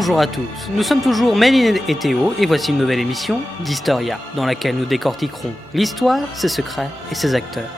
Bonjour à tous, nous sommes toujours Méline et Théo et voici une nouvelle émission d'Historia dans laquelle nous décortiquerons l'histoire, ses secrets et ses acteurs.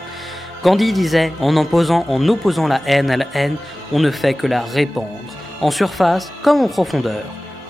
Gandhi disait en opposant, en opposant la haine à la haine, on ne fait que la répandre, en surface comme en profondeur.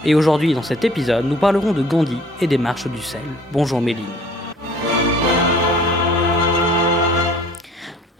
Et aujourd'hui dans cet épisode, nous parlerons de Gandhi et des marches du sel. Bonjour Méline.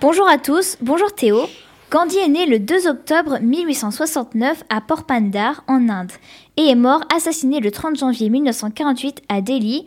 Bonjour à tous, bonjour Théo. Gandhi est né le 2 octobre 1869 à Porpandar, en Inde, et est mort assassiné le 30 janvier 1948 à Delhi,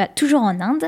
euh, toujours en Inde.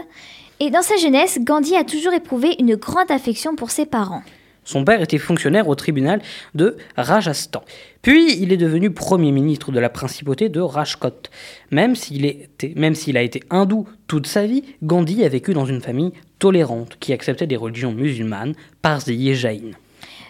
Et dans sa jeunesse, Gandhi a toujours éprouvé une grande affection pour ses parents. Son père était fonctionnaire au tribunal de Rajasthan. Puis il est devenu premier ministre de la principauté de Rajkot. Même s'il, a été hindou toute sa vie, Gandhi a vécu dans une famille tolérante qui acceptait des religions musulmanes, parsi et jaïn.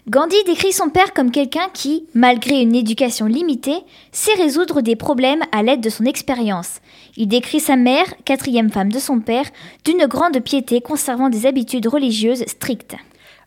Gandhi décrit son père comme quelqu'un qui, malgré une éducation limitée, sait résoudre des problèmes à l'aide de son expérience. Il décrit sa mère, quatrième femme de son père, d'une grande piété conservant des habitudes religieuses strictes.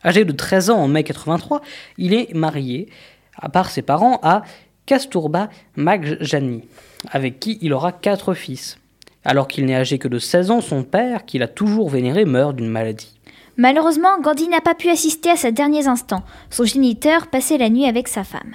Âgé de 13 ans en mai 83, il est marié, à part ses parents, à Kasturba Maghjani, avec qui il aura quatre fils. Alors qu'il n'est âgé que de 16 ans, son père, qu'il a toujours vénéré, meurt d'une maladie. Malheureusement, Gandhi n'a pas pu assister à ses derniers instants. Son géniteur passait la nuit avec sa femme.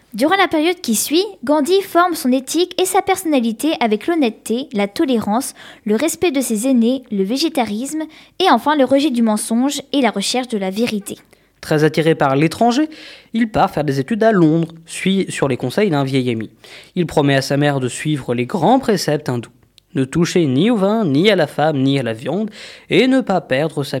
Durant la période qui suit, Gandhi forme son éthique et sa personnalité avec l'honnêteté, la tolérance, le respect de ses aînés, le végétarisme et enfin le rejet du mensonge et la recherche de la vérité. Très attiré par l'étranger, il part faire des études à Londres, suit sur les conseils d'un vieil ami. Il promet à sa mère de suivre les grands préceptes hindous, ne toucher ni au vin, ni à la femme, ni à la viande, et ne pas perdre sa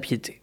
piété.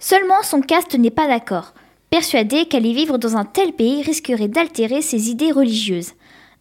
Seulement son caste n'est pas d'accord, persuadé qu'aller vivre dans un tel pays risquerait d'altérer ses idées religieuses.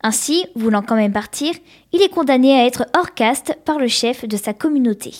Ainsi, voulant quand même partir, il est condamné à être hors caste par le chef de sa communauté.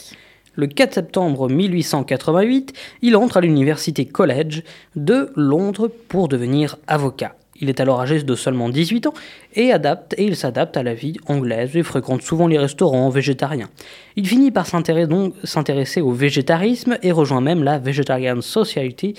Le 4 septembre 1888, il entre à l'université College de Londres pour devenir avocat. Il est alors âgé de seulement 18 ans et, adapte, et il s'adapte à la vie anglaise et fréquente souvent les restaurants végétariens. Il finit par s'intéresser au végétarisme et rejoint même la Vegetarian Society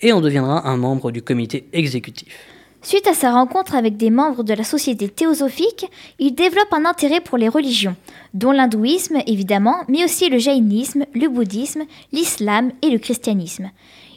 et en deviendra un membre du comité exécutif. Suite à sa rencontre avec des membres de la société théosophique, il développe un intérêt pour les religions, dont l'hindouisme évidemment, mais aussi le jaïnisme, le bouddhisme, l'islam et le christianisme.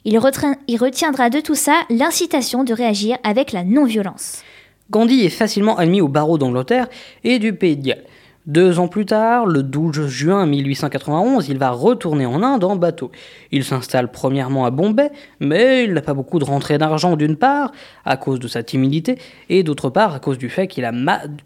Il, retiendra de tout ça l'incitation de réagir avec la non-violence. Gandhi est facilement admis au barreau d'Angleterre et du Pays de Galles. Deux ans plus tard, le 12 juin 1891, il va retourner en Inde en bateau. Il s'installe premièrement à Bombay, mais il n'a pas beaucoup de rentrée d'argent d'une part, à cause de sa timidité, et d'autre part à cause du fait qu'il a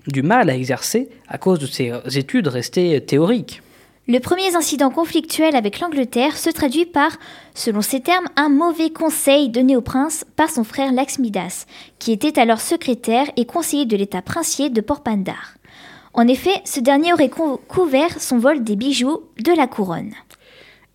du mal à exercer à cause de ses études restées théoriques. Le premier incident conflictuel avec l'Angleterre se traduit par, selon ses termes, un mauvais conseil donné au prince par son frère Laxmidas, qui était alors secrétaire et conseiller de l'état princier de Porpandar. En effet, ce dernier aurait couvert son vol des bijoux de la couronne.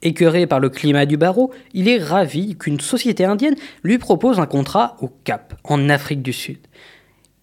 Écœuré par le climat du barreau, il est ravi qu'une société indienne lui propose un contrat au Cap, en Afrique du Sud.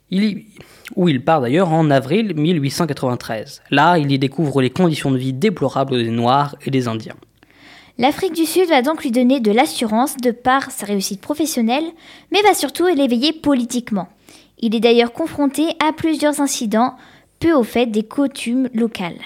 Il où il part d'ailleurs en avril 1893. Là, il y découvre les conditions de vie déplorables des Noirs et des Indiens. L'Afrique du Sud va donc lui donner de l'assurance de par sa réussite professionnelle, mais va surtout l'éveiller politiquement. Il est d'ailleurs confronté à plusieurs incidents, peu au fait des coutumes locales.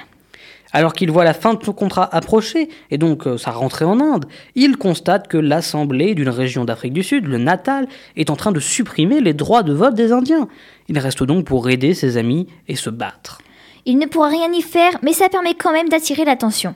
Alors qu'il voit la fin de son contrat approcher, et donc euh, sa rentrée en Inde, il constate que l'Assemblée d'une région d'Afrique du Sud, le Natal, est en train de supprimer les droits de vote des Indiens. Il reste donc pour aider ses amis et se battre. Il ne pourra rien y faire, mais ça permet quand même d'attirer l'attention.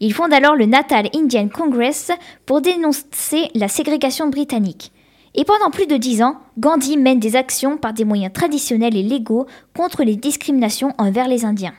Il fonde alors le Natal Indian Congress pour dénoncer la ségrégation britannique. Et pendant plus de dix ans, Gandhi mène des actions par des moyens traditionnels et légaux contre les discriminations envers les Indiens.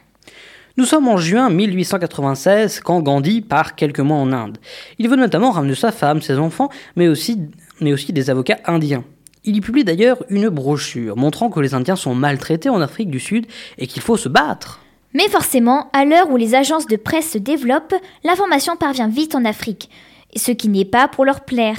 Nous sommes en juin 1896 quand Gandhi part quelques mois en Inde. Il veut notamment ramener sa femme, ses enfants, mais aussi, des avocats indiens. Il y publie d'ailleurs une brochure montrant que les Indiens sont maltraités en Afrique du Sud et qu'il faut se battre. Mais forcément, à l'heure où les agences de presse se développent, l'information parvient vite en Afrique, ce qui n'est pas pour leur plaire.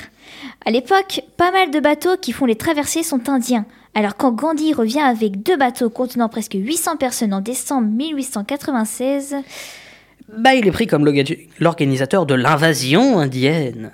À l'époque, pas mal de bateaux qui font les traversées sont indiens, alors quand Gandhi revient avec deux bateaux contenant presque 800 personnes en décembre 1896, bah il est pris comme l'organisateur de l'invasion indienne.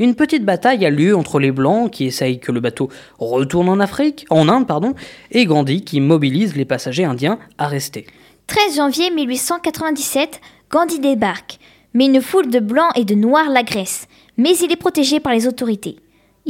une petite bataille a lieu entre les Blancs qui essayent que le bateau retourne en Afrique, en Inde pardon, et Gandhi qui mobilise les passagers indiens à rester. 13 janvier 1897, Gandhi débarque, mais une foule de blancs et de noirs l'agresse, mais il est protégé par les autorités.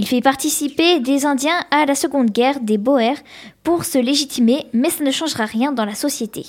Il fait participer des Indiens à la seconde guerre des Boers pour se légitimer, mais ça ne changera rien dans la société.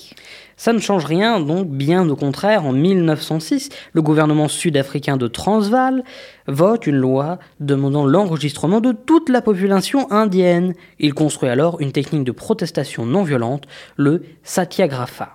Ça ne change rien, donc bien au contraire, en 1906, le gouvernement sud-africain de Transvaal vote une loi demandant l'enregistrement de toute la population indienne. Il construit alors une technique de protestation non violente, le satyagraha.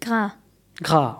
Gras. Gras.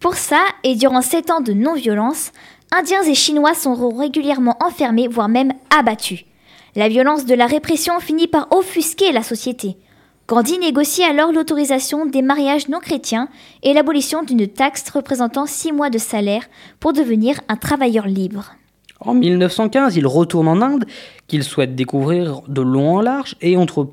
Pour ça, et durant sept ans de non-violence, Indiens et Chinois sont régulièrement enfermés, voire même abattus. La violence de la répression finit par offusquer la société. Gandhi négocie alors l'autorisation des mariages non chrétiens et l'abolition d'une taxe représentant six mois de salaire pour devenir un travailleur libre. En 1915, il retourne en Inde, qu'il souhaite découvrir de long en large, et entre,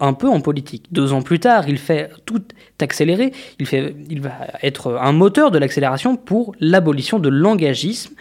un peu en politique. Deux ans plus tard, il fait tout accélérer, il, il va être un moteur de l'accélération pour l'abolition de l'engagisme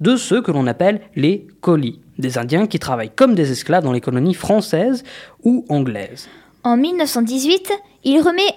de ceux que l'on appelle les colis, des Indiens qui travaillent comme des esclaves dans les colonies françaises ou anglaises. En 1918, il remet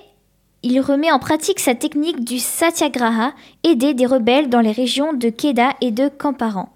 il remet en pratique sa technique du satyagraha, aidé des rebelles dans les régions de Kedah et de Kamparan.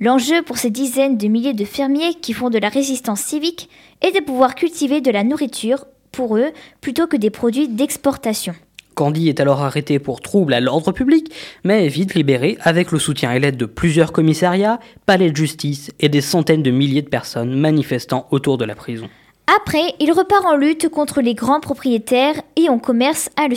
L'enjeu pour ces dizaines de milliers de fermiers qui font de la résistance civique est de pouvoir cultiver de la nourriture pour eux plutôt que des produits d'exportation. Candy est alors arrêté pour trouble à l'ordre public, mais vite libéré avec le soutien et l'aide de plusieurs commissariats, palais de justice et des centaines de milliers de personnes manifestant autour de la prison. Après, il repart en lutte contre les grands propriétaires et on commence à le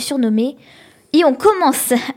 surnommer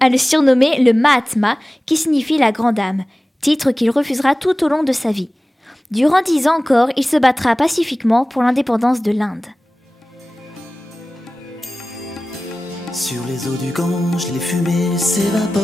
le surnommer Mahatma, qui signifie la grande âme, titre qu'il refusera tout au long de sa vie. Durant dix ans encore, il se battra pacifiquement pour l'indépendance de l'Inde. Sur les eaux du Gange, les fumées s'évaporent.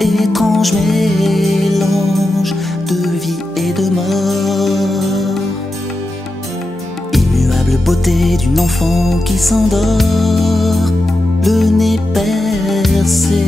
Étrange mélange de vie et de mort beauté d'une enfant qui s'endort, le nez percé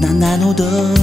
d'un anneau d'or.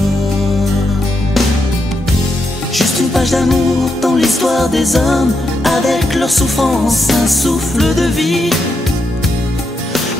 Juste une page d'amour dans l'histoire des hommes, avec leur souffrance, un souffle de vie,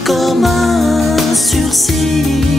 comme un sursis.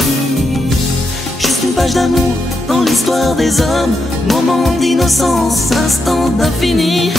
Juste une page d'amour dans l'histoire des hommes, moment d'innocence, instant d'infini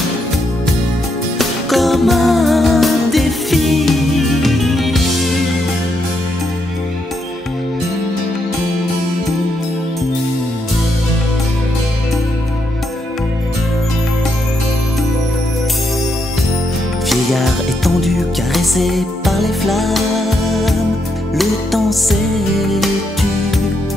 comme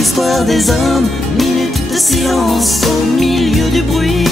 l'histoire des hommes, minute de silence au milieu du bruit,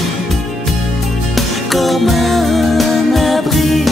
comme un abri.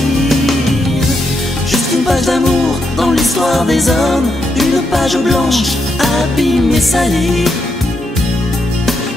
Juste une page d'amour dans l'histoire des hommes, une page blanche, abîmée, salie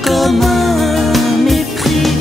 comme un mépris.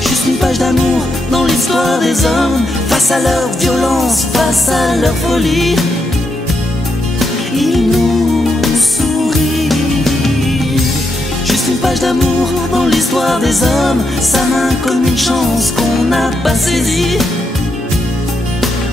Juste une page d'amour dans l'histoire des hommes, face à leur violence, face à leur folie. Nous D'amour dans l'histoire des hommes, sa main comme une chance qu'on n'a pas saisie.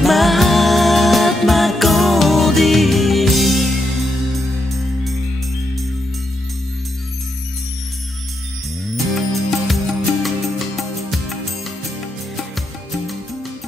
Mahatma Gandhi.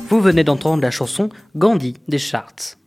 Vous venez d'entendre la chanson Gandhi des Charts.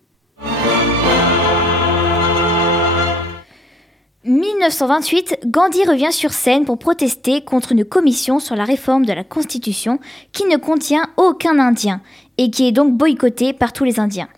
1928, Gandhi revient sur scène pour protester contre une commission sur la réforme de la Constitution qui ne contient aucun Indien et qui est donc boycottée par tous les Indiens.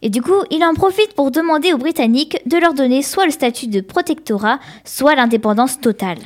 Et du coup, il en profite pour demander aux Britanniques de leur donner soit le statut de protectorat, soit l'indépendance totale.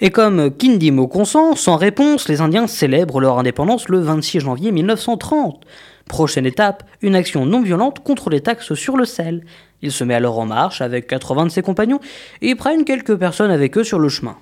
Et comme Kindimo consent, sans réponse, les Indiens célèbrent leur indépendance le 26 janvier 1930. Prochaine étape, une action non violente contre les taxes sur le sel. Il se met alors en marche avec 80 de ses compagnons et prennent quelques personnes avec eux sur le chemin.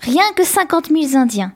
Rien que 50 000 Indiens.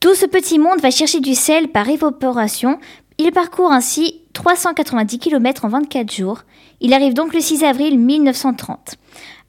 Tout ce petit monde va chercher du sel par évaporation. Il parcourt ainsi 390 km en 24 jours. Il arrive donc le 6 avril 1930.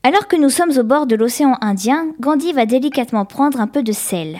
Alors que nous sommes au bord de l'océan Indien, Gandhi va délicatement prendre un peu de sel.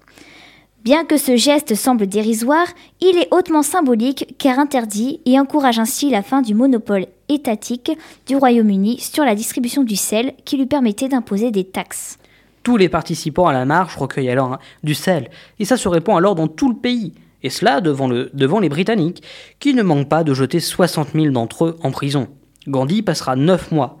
Bien que ce geste semble dérisoire, il est hautement symbolique car interdit et encourage ainsi la fin du monopole étatique du Royaume-Uni sur la distribution du sel qui lui permettait d'imposer des taxes. Tous les participants à la marche recueillent alors hein, du sel, et ça se répand alors dans tout le pays, et cela devant, le, devant les Britanniques, qui ne manquent pas de jeter 60 000 d'entre eux en prison. Gandhi passera 9 mois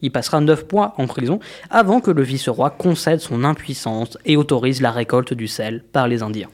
il passera 9 mois en prison avant que le vice-roi concède son impuissance et autorise la récolte du sel par les Indiens.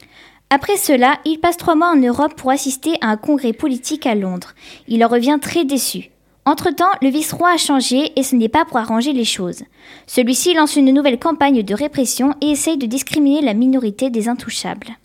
Après cela, il passe trois mois en Europe pour assister à un congrès politique à Londres. Il en revient très déçu. Entre-temps, le vice-roi a changé et ce n'est pas pour arranger les choses. Celui-ci lance une nouvelle campagne de répression et essaye de discriminer la minorité des intouchables.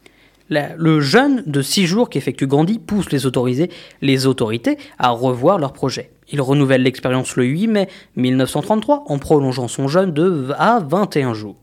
le jeûne de six jours qu'effectue Gandhi pousse les, autorités à revoir leur projet. Il renouvelle l'expérience le 8 mai 1933 en prolongeant son jeûne de à 21 jours.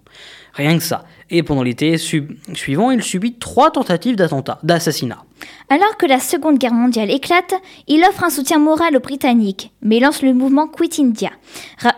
Rien que ça. Et pendant l'été suivant, il subit trois tentatives d'attentat, d'assassinat. Alors que la Seconde Guerre mondiale éclate, il offre un soutien moral aux Britanniques, mais lance le mouvement Quit India,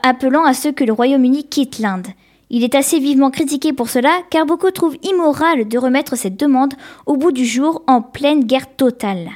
appelant à ce que le Royaume-Uni quitte l'Inde. Il est assez vivement critiqué pour cela, car beaucoup trouvent immoral de remettre cette demande au bout du jour en pleine guerre totale.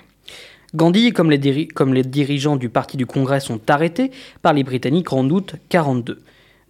Gandhi, comme les, comme les dirigeants du Parti du Congrès, sont arrêtés par les Britanniques en août 42,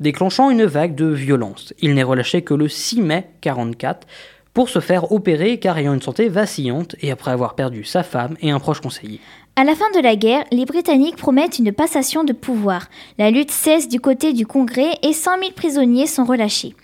déclenchant une vague de violence. Il n'est relâché que le 6 mai 44 pour se faire opérer car ayant une santé vacillante et après avoir perdu sa femme et un proche conseiller. À la fin de la guerre, les Britanniques promettent une passation de pouvoir. La lutte cesse du côté du Congrès et 100 000 prisonniers sont relâchés.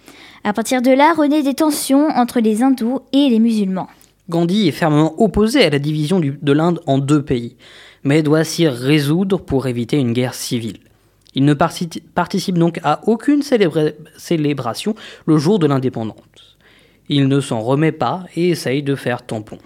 À partir de là, renaît des tensions entre les hindous et les musulmans. Gandhi est fermement opposé à la division de l'Inde en deux pays, mais doit s'y résoudre pour éviter une guerre civile. Il ne participe donc à aucune célébration le jour de l'indépendance. Il ne s'en remet pas et essaye de faire tampon.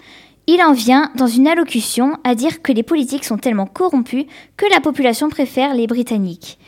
Il en vient, dans une allocution, à dire que les politiques sont tellement corrompus que la population préfère les Britanniques.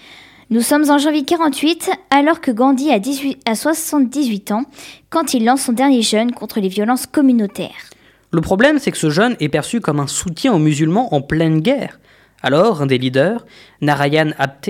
Nous sommes en janvier 48, alors que Gandhi a, 18, 78 ans, quand il lance son dernier jeûne contre les violences communautaires. Le problème, c'est que ce jeûne est perçu comme un soutien aux musulmans en pleine guerre. Alors, un des leaders, Narayan Apte,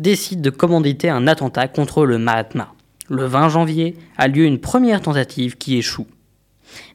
décide de commanditer un attentat contre le Mahatma. Le 20 janvier a lieu une première tentative qui échoue.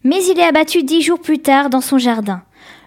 Mais il est abattu dix jours plus tard dans son jardin.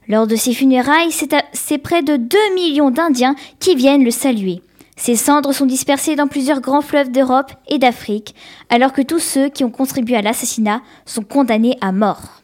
Lors de ses funérailles, c'est près de 2 millions d'Indiens qui viennent le saluer. Ses cendres sont dispersées dans plusieurs grands fleuves d'Europe et d'Afrique, alors que tous ceux qui ont contribué à l'assassinat sont condamnés à mort.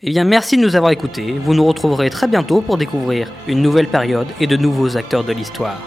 Eh bien, merci de nous avoir écoutés. Vous nous retrouverez très bientôt pour découvrir une nouvelle période et de nouveaux acteurs de l'histoire.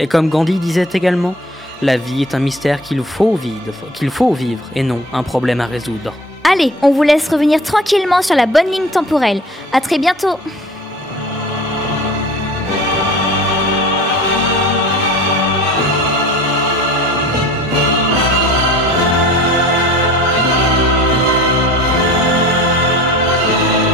Et comme Gandhi disait également, la vie est un mystère qu'il faut vivre, faut vivre et non un problème à résoudre. Allez, on vous laisse revenir tranquillement sur la bonne ligne temporelle. À très bientôt.